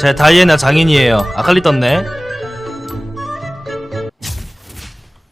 제 다이애나 장인이에요 아칼리 떴네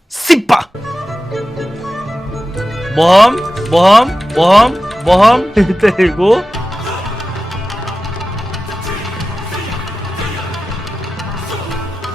씨빠 뭐함 뭐함 뭐함 뭐함 때리고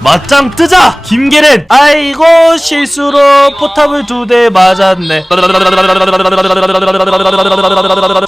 맞짱 뜨자! 김계렌! 아이고 실수로 포탑을 두 대 맞았네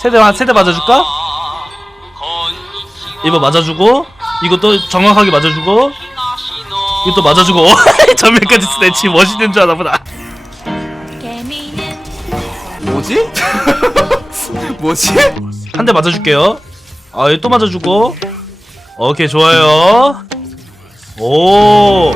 세대 한 세대 맞아줄까? 이거 맞아주고 이것도 정확하게 맞아주고 이것도 맞아주고. 전면까지 스매치 멋있는 줄 아나 보다. 개미는 뭐지? 뭐지? 한 대 맞아줄게요. 아 이거 또 맞아주고. 오케이 좋아요. 오,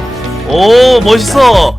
오 멋있어.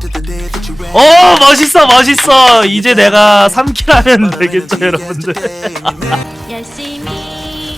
오 멋있어 멋있어. 이제 내가 3킬 하면 되겠죠 여러분들. 열심히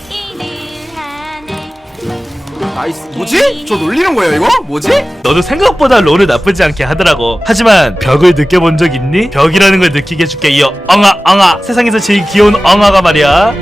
나이스. 뭐지? 저 놀리는 거예요 이거? 뭐지? 너도 생각보다 롤을 나쁘지 않게 하더라고. 하지만 벽을 느껴본 적 있니? 벽이라는 걸 느끼게 해줄게 이 엉아 엉아. 세상에서 제일 귀여운 엉아가 말이야.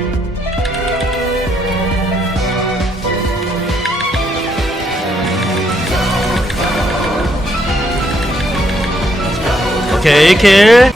오케이 킬.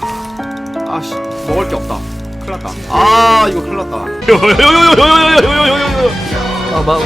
아씨. 먹을 게 없다. 큰일 났다. 아 이거 큰일 났다. 아, 막,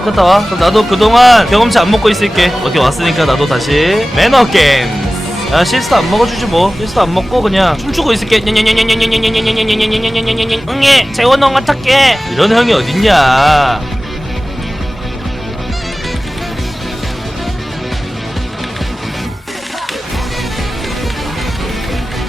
집 갔다. 그럼 나도 그동안 경험치 안 먹고 있을게. 어떻게 왔으니까 나도 다시. 매너 게임 야 실수 안 먹어주지 뭐. 실수 안 먹고 그냥 춤추고 있을게. 응애 재원 형 같았게. 이런 형이 어딨냐.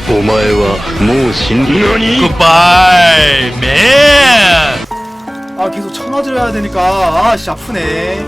오마에와 모 신디 굿바이 맨 아 계속 쳐맞으려 되니까 아씨 아프네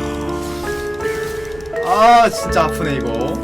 아 진짜 아프네 이거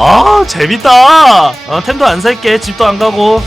아, 재밌다. 어, 템도 안 살게. 집도 안 가고.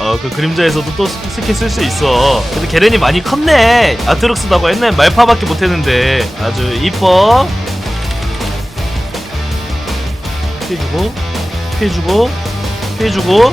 어, 그 그림자에서도 또 스- 스킬 쓸 수 있어. 근데 게렌이 많이 컸네. 아트록스다고 옛날 말파밖에 못했는데 아주 이뻐. 피해주고, 피해주고, 피해주고.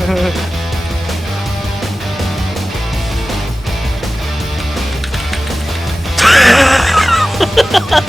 Ha ha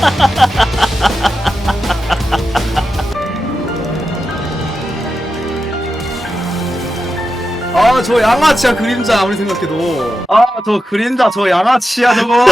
ha ha! 아 저 양아치야 그림자 아무리 생각해도 아 저 그림자 저 양아치야 저거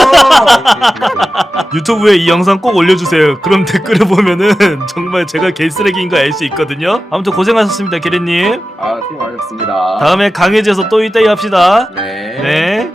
유튜브에 이 영상 꼭 올려주세요. 그럼 댓글을 보면은 정말 제가 개쓰레기인 거 알 수 있거든요. 아무튼 고생하셨습니다, 게렌님. 아 수고 많으셨습니다 다음에 강해져서 또 이따위 합시다. 네. 네.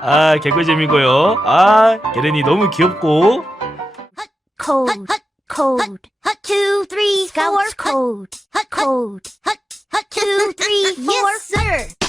아, 개꿀잼이고요. 아, 게렌이 너무 귀엽고. code code two three four code code Two, three, four. Yes, sir.